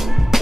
you